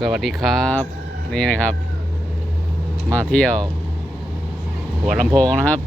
สวัสดีครับนี่นะครับ มาเที่ยว หัวลำโพงนะครับ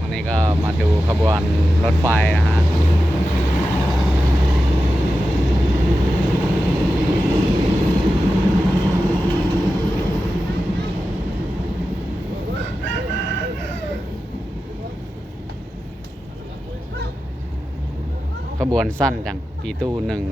วันนี้ก็มาดูขบวนรถไฟนะฮะขบวนสั้นจังกี่ตู้หนึ่ง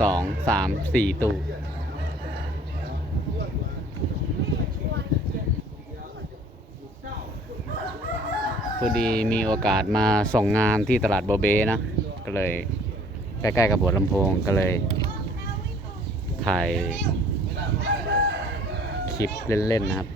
สองสามสี่ตู้ พอดีมีโอกาสมาส่งงานที่ตลาดโบเบนะ ก็เลยใกล้ๆกับหัวลำโพงก็เลยถ่ายคลิปเล่นๆนะครับ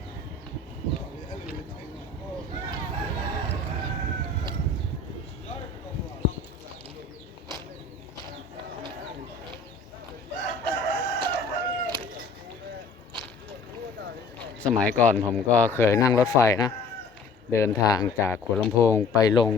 สมัยก่อนผมก็เคยนั่งรถไฟนะ เดินทางจากขัวลำโพงไปลง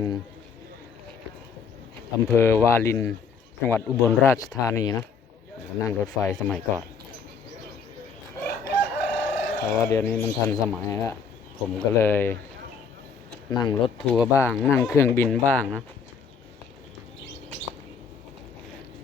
อำเภอวาลิน จังหวัดอุบลราชธานีนะนั่งรถไฟสมัยก่อนเพราะว่าเดี๋ยวนี้มันทันสมัยแล้วผมก็เลย นั่งรถทัวร์บ้าง นั่งเครื่องบินบ้างนะ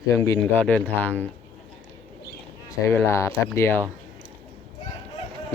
เครื่องบินก็เดินทาง ใช้เวลาแป๊บเดียว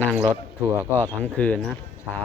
นั่งรถทัวร์ก็ทั้งคืนนะเช้า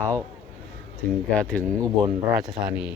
ถึงจะถึงอุบลราชธานี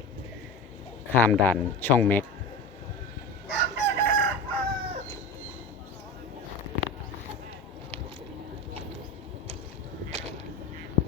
ข้ามด่านช่องเม็ก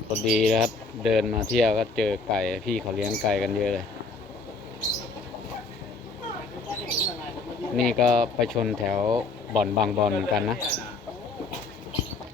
พอดีครับ เดินมาเที่ยวก็เจอไก่ พี่เขาเลี้ยงไก่กันเยอะเลย นี่ก็ไปชนแถวบ่อนบางบอนเหมือนกันนะ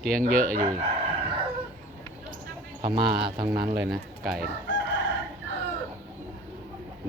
เลี้ยงเยอะอยู่ ม่าทั้งนั้นเลยนะ ไก่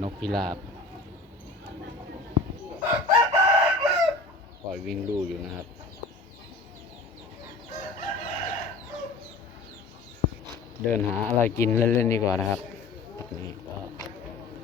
นกพิราบ ปล่อยวิ่งดูอยู่นะครับ เดินหาอะไรกินเล่นๆดีกว่านะครับ นี่ก็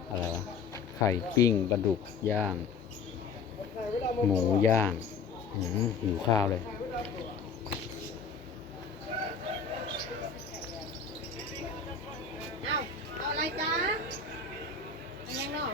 อะไรวะ ไข่ปิ้งปลาดุกย่าง หมูย่างอืมหิวข้าวเลย เอาเอาอะไรจ๊ะอันยังเนาะ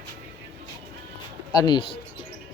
อันนี้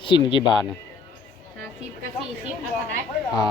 ชิ้นกี่บาทเนี่ยห้าสิบกับสี่สิบเอาก็ได้อ๋อ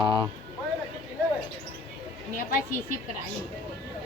เนี้ยไปสี่สิบก็ได้นี่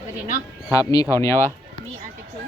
ไปดิเนาะครับมีข้าวเหนียววะมีอาจจะคุ้ม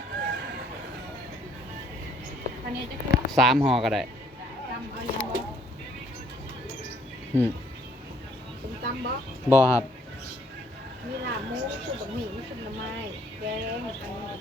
อันนี้จะคุ้มสามห่อก็ได้ตำเอายังบ่อืมคุ้มตำบ่บอครับมีลาบหมูสุบบะหมี่มีสุบหน่อไม้แกงอันนี้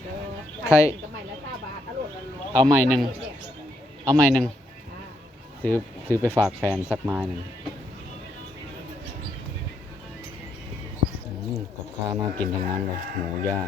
เด้อใครกับใหม่ละห้าบาทอร่อยเอาไม้หนึ่งเนี่ย เอาไม้หนึ่งอ่าซื้อซื้อไปฝากแฟนสักไม้หนึ่งอืมกับข้าวน่ากินทั้งนั้นเลย หมูย่าง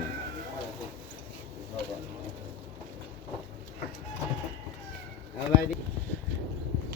อะไรดิ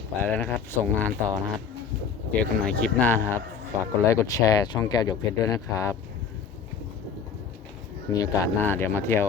ไปแล้วนะครับ ส่งงานต่อนะครับ เจอกันใหม่คลิปหน้าครับ ฝากกดไลค์กดแชร์ช่องแก้วหยกเพชรด้วยนะครับ มีโอกาสหน้าเดี๋ยวมาเที่ยว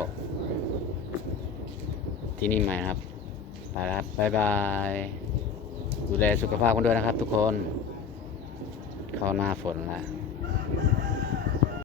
ที่นี่ใหม่นะครับ ไปครับบายบาย ดูแลสุขภาพกันด้วยนะครับทุกคน เข้าหน้าฝนแล้ว